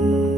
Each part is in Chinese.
嗯。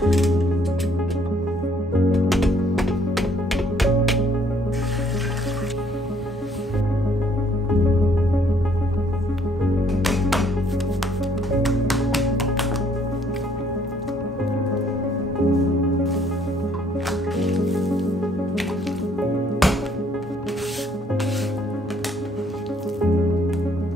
嗯。